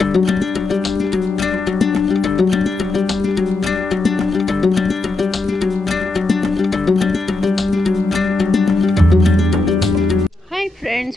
Thank you.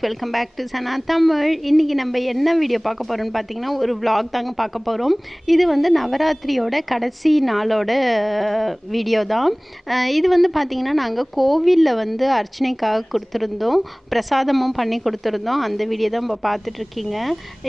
Welcome back to Sana Tamil இன்றைக்கி நம்ம என்ன வீடியோ பார்க்க போகிறோம்னு பார்த்தீங்கன்னா ஒரு வ்ளாக் தாங்க பார்க்க போகிறோம் இது வந்து நவராத்திரியோட கடைசி நாளோட வீடியோ தான். இது வந்து பார்த்திங்கன்னா நாங்கள் கோவிலில் வந்து அர்ச்சனைக்காக கொடுத்துருந்தோம். பிரசாதமும் பண்ணி கொடுத்துருந்தோம். அந்த வீடியோ தான் இப்போ பார்த்துட்ருக்கீங்க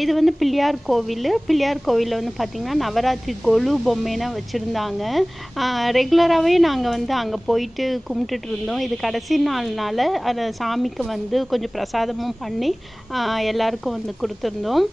இது வந்து பிள்ளையார் கோவில். பிள்ளையார் கோவிலில் வந்து பார்த்திங்கன்னா நவராத்திரி கொலு பொம்மைனா வச்சுருந்தாங்க. ரெகுலராகவே நாங்கள் வந்து அங்கே போயிட்டு கும்பிட்டுட்டு இருந்தோம். இது கடைசி நாள்னால அந்த சாமிக்கு வந்து கொஞ்சம் பிரசாதமும் பிரசாதமும் பண்ணி எல்லாருக்கும் வந்து கொடுத்துருந்தோம்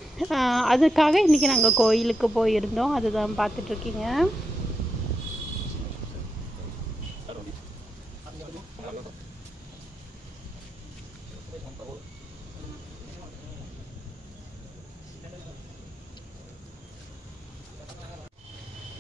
அதுக்காக இன்னைக்கு நாங்கள் கோயிலுக்கு போயிருந்தோம் அதுதான் பார்த்துட்ருக்கீங்க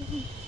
Mm-hmm.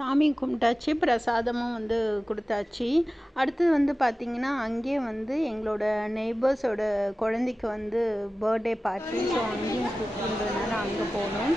சாமி கும்பிட்டாச்சு பிரசாதமும் வந்து கொடுத்தாச்சு. அடுத்தது வந்து பார்த்திங்கன்னா அங்கேயே வந்து எங்களோட நெய்பர்ஸோட குழந்தைக்கு வந்து பர்த்டே பார்ட்டி ஸோ அங்கேயும் கூப்பிட்டுன்றதுனால அங்கே போனோம்.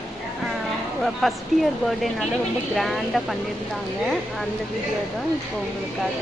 ஃபஸ்ட் இயர் பர்த்டேனால ரொம்ப கிராண்டாக பண்ணியிருந்தாங்க. அந்த வீடியோ தான் இப்போ உங்களுக்காக.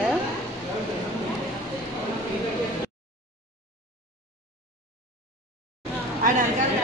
to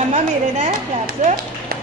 नमः मेरे न क्लास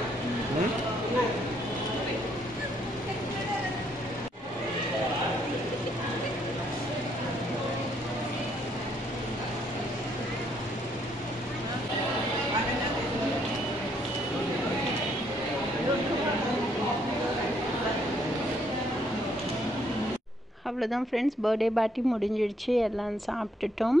அவ்வளோதான் ஃப்ரெண்ட்ஸ் பர்த்டே பார்ட்டி முடிஞ்சிடுச்சு. எல்லாம் சாப்பிட்டுட்டோம்.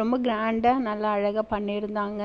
ரொம்ப கிராண்டாக நல்லா அழகாக பண்ணியிருந்தாங்க.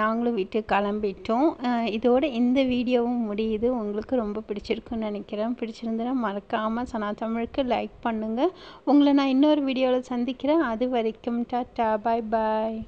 நாங்களும் வீட்டுக்கு கிளம்பிட்டோம். இதோட இந்த வீடியோவும் முடியுது. உங்களுக்கு ரொம்ப பிடிச்சிருக்குன்னு நினைக்கிறேன். பிடிச்சிருந்ததுன்னா மறக்காமல் சனா தமிழுக்கு லைக் பண்ணுங்கள் உங்களை நான் இன்னொரு வீடியோவில் சந்திக்கிறேன். அது வரைக்கும் டாட்டா பாய் பாய்